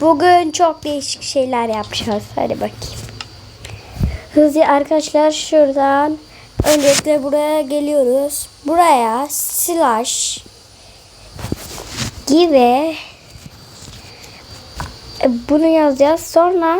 Bugün çok değişik şeyler yapacağız. Hadi bakayım. Hızlı arkadaşlar şuradan öncelikle buraya geliyoruz. Buraya slash gibi e, bunu yazacağız. Sonra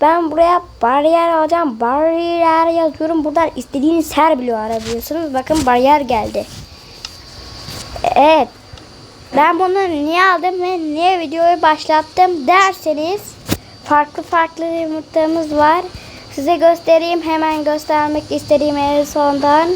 ben buraya bariyer alacağım. Bariyer yazıyorum. Buradan istediğiniz her bloğu arabiliyorsunuz. Bakın bariyer geldi. Evet. Ben bunu niye aldım ve niye videoyu başlattım derseniz farklı farklı yumurtamız var. Size göstereyim. Hemen göstermek istediğim en sondan.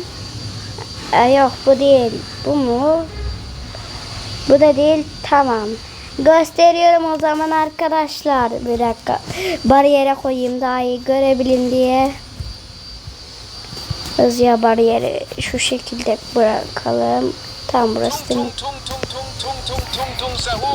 Ee, yok bu değil. Bu mu? Bu da değil. Tamam. Gösteriyorum o zaman arkadaşlar. Bir dakika. Bariyere koyayım daha iyi görebilin diye. Hızlıca bariyeri şu şekilde bırakalım. Tam burası değil mi?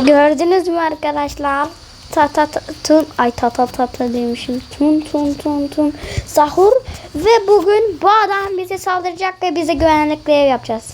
Gördünüz mü arkadaşlar? Ta ta ta tun ay ta ta ta ta demişim. Tun tun tun tun sahur ve bugün bu adam bize saldıracak ve bize güvenlik görev yapacağız.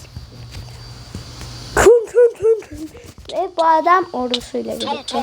Tun tun tun tun. Ve bu adam ordusuyla birlikte.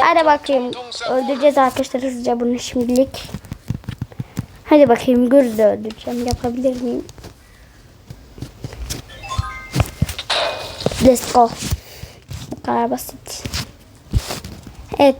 Hadi bakayım. Öldüreceğiz arkadaşlar hızlıca bunu şimdilik. Hadi bakayım Gürz'ü öldüreceğim. Yapabilir miyim? Let's go. Bu kadar basit. Evet.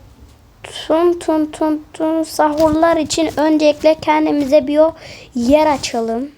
Tun tun tun tun sahurlar için öncelikle kendimize bir o yer açalım.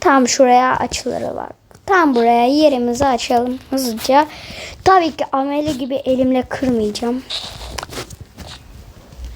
Tam şuraya açılır bak. Tam buraya yerimizi açalım hızlıca. Tabii ki ameli gibi elimle kırmayacağım.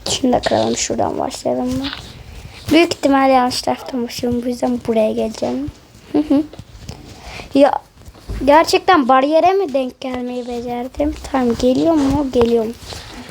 Şimdi de kıralım şuradan başlayalım mı? Büyük ihtimal yanlış taraftan başlıyorum. Bu yüzden buraya geleceğim. Ya gerçekten bariyere mi denk gelmeyi becerdim? Tamam geliyor mu? Geliyorum.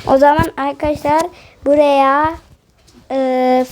O zaman arkadaşlar buraya e,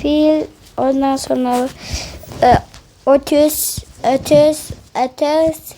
fil ondan sonra e, otuz otuz otuz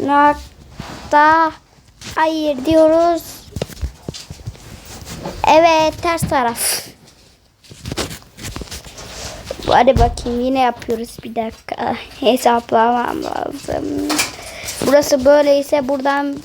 nokta hayır diyoruz. Evet ters taraf. Hadi bakayım yine yapıyoruz bir dakika. Hesaplamam lazım. Burası böyleyse buradan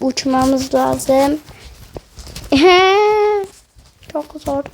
uçmamız lazım. Çok zor.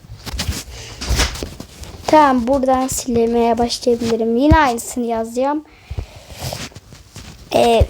Tamam buradan silemeye başlayabilirim. Yine aynısını yazacağım. E,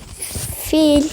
fil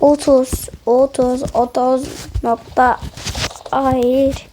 30 30 30 nokta hayır.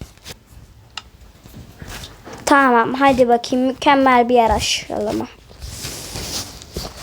Tamam hadi bakayım mükemmel bir aşağılama.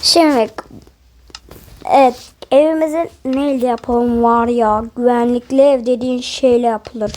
Şimdi evet evimizin neyle yapalım var ya güvenlikli ev dediğin şeyle yapılır.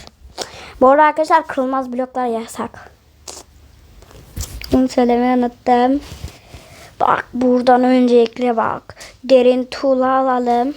Bu arada arkadaşlar kırılmaz bloklar yasak. Bunu söylemeyi unuttum. Bak buradan öncelikle bak. Derin tuğla alalım.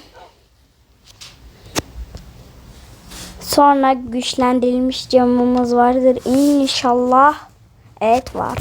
Sonra güçlendirilmiş camımız vardır inşallah. Evet var.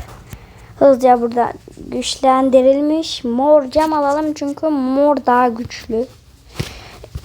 Hızlıca burada güçlendirilmiş mor cam alalım çünkü mor daha güçlü.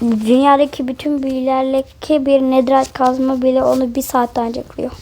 Dünyadaki bütün büyülerdeki bir nedret kazma bile onu bir saatte ancak kırıyor.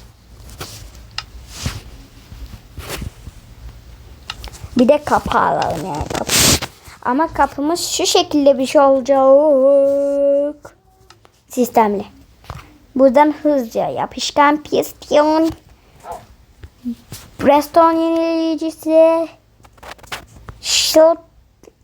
Bir de kapı alalım yani kapı. Ama kapımız şu şekilde bir şey olacak. Sistemli. Buradan hızlıca yapışkan piston. Redstone yenileyicisi.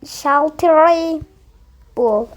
Sheltery. Bu.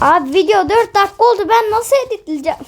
Abi video 4 dakika oldu. Ben nasıl editleyeceğim?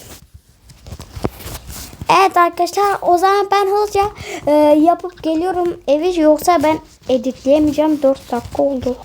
Evet arkadaşlar o zaman ben hızlıca e, yapıp geliyorum evi yoksa ben editleyemeyeceğim 4 dakika oldu.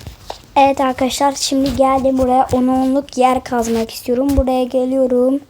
Evet arkadaşlar şimdi geldim buraya 10 onluk yer kazmak istiyorum. Buraya geliyorum.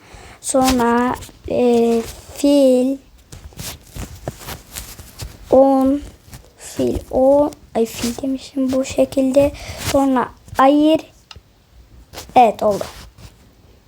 Sonra e, fil 10 fil 10 ay fil demişim bu şekilde. Sonra ayır Evet oldu.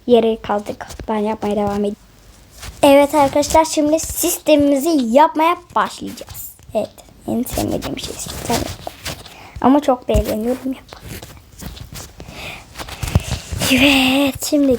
Yeri kazdık. Ben yapmaya devam edeyim. Evet arkadaşlar şimdi sistemimizi yapmaya başlayacağız. Evet en sevmediğim şey sistem. Ama çok da eğleniyorum. Evet şimdi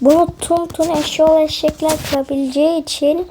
bunu tüm tüm eşyalar eşekler kırabileceği için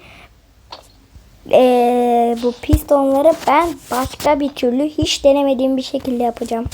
ee, bu pistonları ben başka bir türlü hiç denemediğim bir şekilde yapacağım.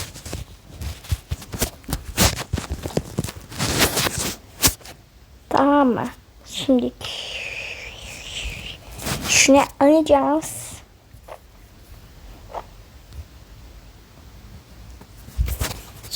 Tamam mı? Şimdi şuna alacağız.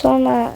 Sonra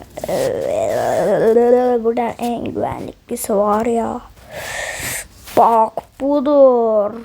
buradan en güvenliklisi var ya. Bak budur.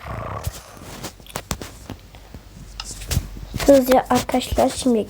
Hızlıca arkadaşlar şimdi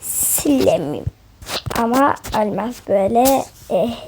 silemim. Ama olmaz böyle eh,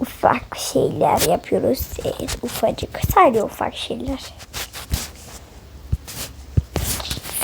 ufak şeyler yapıyoruz. Evet, ufacık. Sadece ufak şeyler.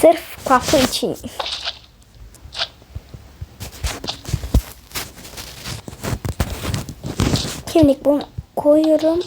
Sırf kafa için. Kimlik bunu koyuyorum.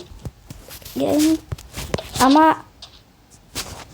Gelin. Ama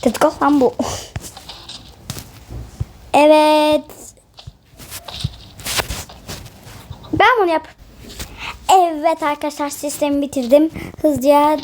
Tıtkal lan bu. Evet. Ben bunu yap. Evet arkadaşlar sistemi bitirdim. Hızlıca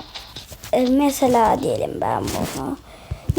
e, mesela diyelim ben bunu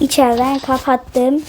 içeriden kapattım.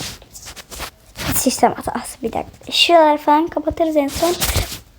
Sistem hatası bir dakika. Şuraları falan kapatırız en son.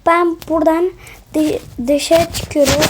Ben buradan dı- dışarı çıkıyorum.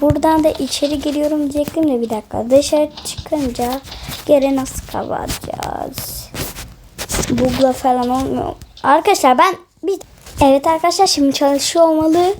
Buradan da içeri giriyorum diyecektim de bir dakika. Dışarı çıkınca geri nasıl kapatacağız? Bugla falan olmuyor. Arkadaşlar ben bir... Evet arkadaşlar şimdi çalışıyor olmalı.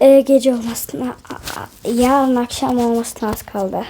Ee, gece olmasına yarın akşam olmasına az kaldı.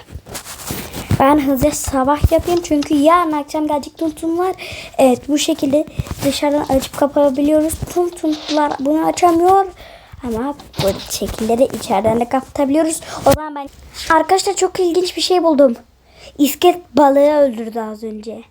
Ben hızlı sabah yapayım çünkü yarın akşam gelecek tuntum var. Evet bu şekilde dışarıdan açıp kapatabiliyoruz. Tuntumlar bunu açamıyor. Ama bu şekilde de içeriden de kapatabiliyoruz. O zaman ben... Arkadaşlar çok ilginç bir şey buldum. İskelet balığı öldürdü az önce.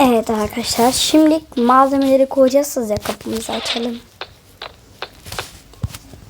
Evet arkadaşlar şimdi malzemeleri koyacağız size kapımızı açalım.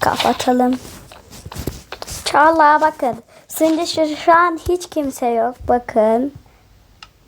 Kapatalım. Çağla bakın. Şimdi şu, şu an hiç kimse yok. Bakın.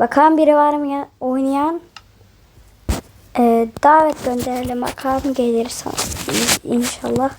Bakan biri var mı ya, oynayan? Ee, davet gönderelim. Bakalım gelirse inşallah.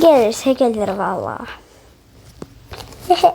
Gelirse gelir vallahi.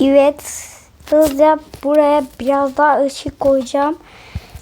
Evet. Hızlıca buraya biraz daha ışık koyacağım.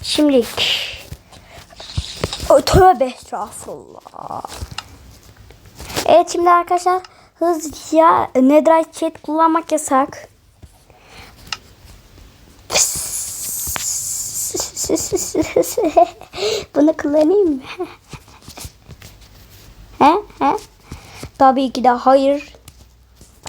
Şimdilik. Tövbe estağfurullah. Evet şimdi arkadaşlar hızlıca Netherite chat kullanmak yasak. Bunu kullanayım mı? he? He? Tabii ki de hayır.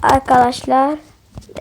Arkadaşlar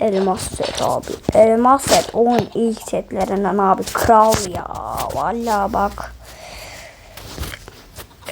elmas set abi. Elmas set onun ilk setlerinden abi. Kral ya. Vallahi bak.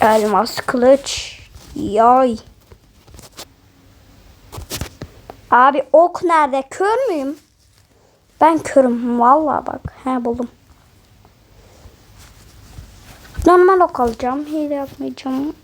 Elmas kılıç. Yay. Abi ok nerede? Kör müyüm? Ben körüm. Vallahi bak. He buldum. Normal ok alacağım. Hile yapmayacağım.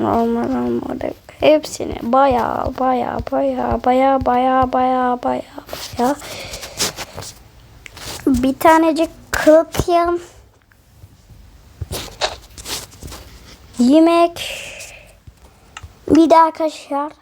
Normal normal. Hepsini baya baya baya baya baya baya baya baya. Bir tanecik kılık yiyeyim. Yemek. Bir de arkadaşlar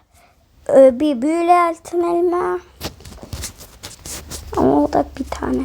e, bir büyülü altın elma. Ama o da bir tane.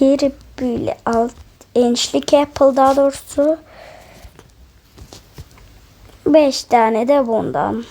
Bir büyülü alt ençlik apple daha doğrusu. Beş tane de bundan.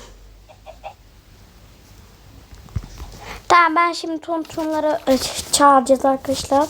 Tamam ben şimdi tontonları e, çağıracağız arkadaşlar.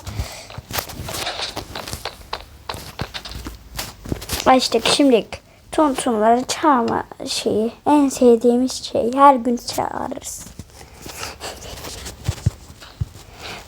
Açtık şimdilik tontonları çağırma şeyi. En sevdiğimiz şey. Her gün çağırırız.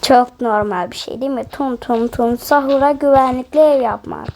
Çok normal bir şey değil mi? Tun tun tun sahura güvenlikli ev yapmak.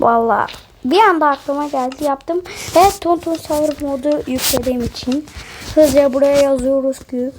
Vallahi bir anda aklıma geldi yaptım. Ve tun tun sahur modu yüklediğim için hızlıca buraya yazıyoruz ki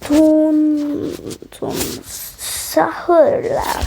tun tun sahurlar.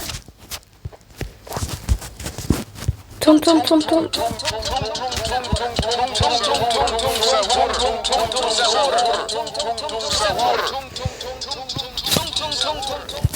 Tun tun tun tun.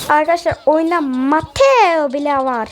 Arkadaşlar oyunda Mateo bile var.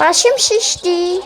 Başım şişti.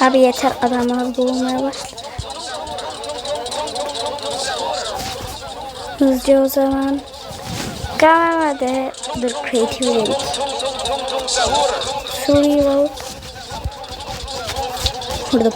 Abi yeter adamlar boğulmaya başladı. Hızlıca o zaman. Gamama'da dur creative dedik. Survival. Vurdum.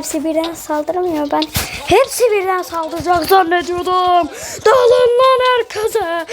Hepsi birden saldırmıyor. Ben hepsi birden saldıracak zannediyordum. Dalın lan herkese.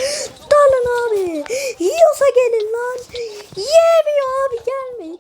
Dalın abi. Yiyorsa gelin lan. Yemiyor abi gelmeyin.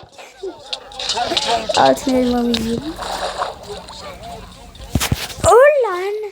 Altın elmamı yiyeyim. Öl lan.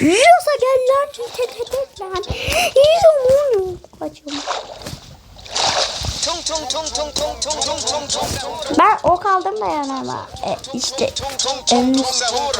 Yiyorsa gel lan. Tetetet lan. Yiyorum onu. Kaçıyorum. Ben ok aldım da yanıma. E, işte sahur.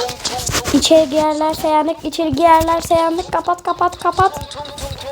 içeri girerlerse yandık, içeri girerlerse yandık. Kapat kapat kapat.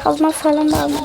Kazma falan da alma.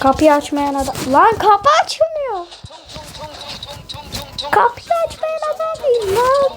Kapıyı açmayan adam. Lan kapı açılmıyor. Kapıyı açmayan adam değil lan.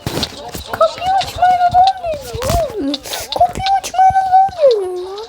Kapıyı açmayan adam değil. Kapıyı açmayan adam değil lan.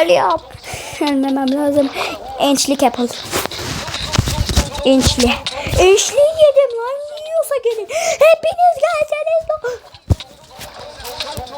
Öyle yap. Ölmemem lazım. Ençlik yapalım. Ençli. Ençli yedim lan. Yiyorsa gelin. Hepiniz gelseniz.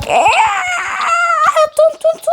Eee,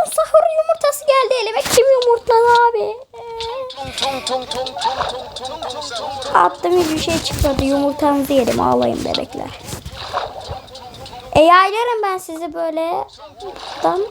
sahur yumurtası geldi elime. Kim yumurtladı abi? Ee, Attım hiçbir şey çıkmadı. Yumurtanızı yedim ağlayın bebekler. E yaylarım ben sizi böyle. Buradan.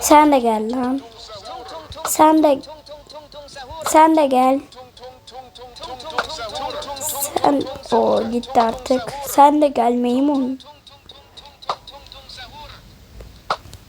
Sen de gel lan. Sen de sen de gel. Sen o gitti artık. Sen de gelmeyi mi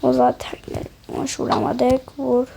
O zaten hoş vuramadık. Vur.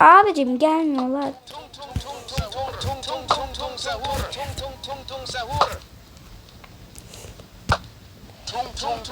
Abicim gelmiyorlar.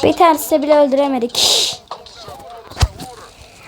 Bir tanesi bile öldüremedik.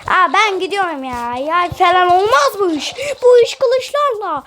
Aa ben gidiyorum ya. Ya falan olmaz bu iş. Bu iş kılıçlarla.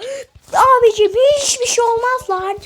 Abicim hiçbir şey olmaz lan.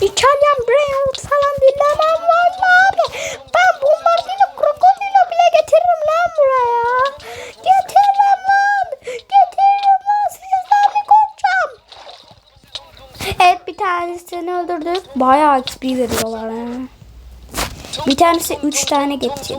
İtalyan Brainwood falan dinlemem var mı abi? Ben bombardino gördü. Bayağı XP veriyorlar yani. Bir tanesi 3 tane getirdi.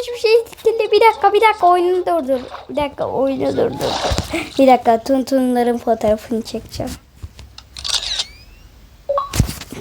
Hiçbir şey dikildi. Bir dakika bir dakika oyunu durdur. Bir dakika oyunu durdur. Bir dakika tuntunların fotoğrafını çekeceğim.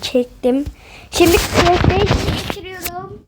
Çektim. Şimdi PlayStation geçiriyorum.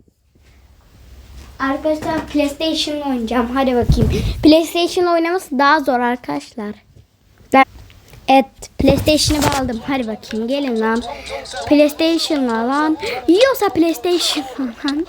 Arkadaşlar PlayStation oynayacağım. Hadi bakayım. PlayStation oynaması daha zor arkadaşlar. Evet PlayStation'ı aldım. Hadi bakayım gelin lan. PlayStation'la lan. Yiyorsa PlayStation'la lan.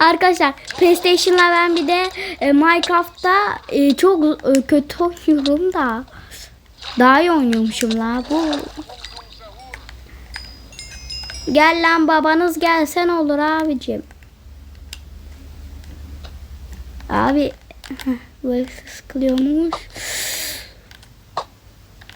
Arkadaşlar PlayStation'la ben bir de e, Minecraft'ta e, çok e, kötü oynuyorum da. Daha iyi oynuyormuşum la bu. Gel lan babanız gelsen olur abicim. Abi böyle sıkılıyormuş.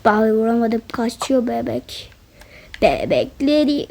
Abi vuramadım kaçıyor bebek. Bebekleri.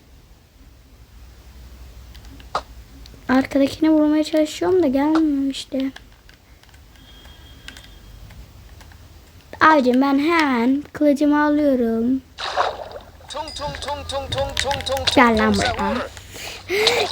Arkadakine vurmaya çalışıyorum da gelmiyor işte. Abicim ben hemen kılıcımı alıyorum. Gel lan buraya.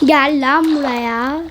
Gel lan buraya.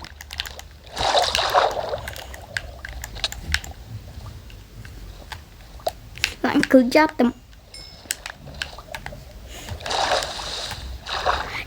Kılıcı attım.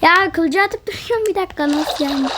Ya kılıcı atıp duruyorum bir dakika nasıl yani?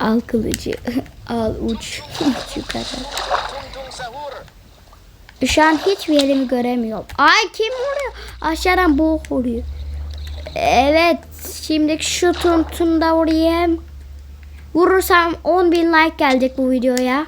Al kılıcı. Al uç. Uç yukarı. Şu an hiçbir yerimi göremiyorum. Ay kim vuruyor? Aşağıdan bu vuruyor. Evet. Şimdi şu tuntunda vurayım. Vurursam 10.000 like gelecek bu videoya.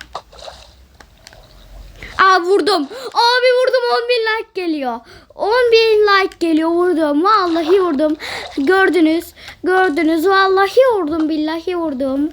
Aa vurdum. Abi vurdum 10.000 like geliyor. 10.000 like geliyor vurdum. Vallahi vurdum. Gördünüz. Gördünüz. Vallahi vurdum. Billahi vurdum.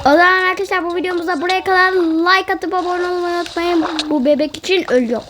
O zaman arkadaşlar bu videomuzda buraya kadar like atıp abone olmayı unutmayın. Bu bebek için ölüyor.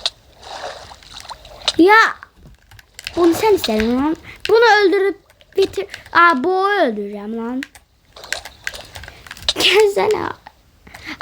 Ya bunu sen istedin lan. Bunu öldürüp bitir. Aa bu öldüreceğim lan. Gelsene.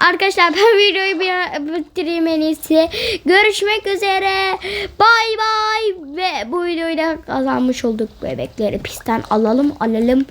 Arkadaşlar ben videoyu bir bitireyim en iyisi. Görüşmek üzere. Bay bay. Ve bu videoyu da kazanmış olduk. Bebekleri pistten alalım alalım.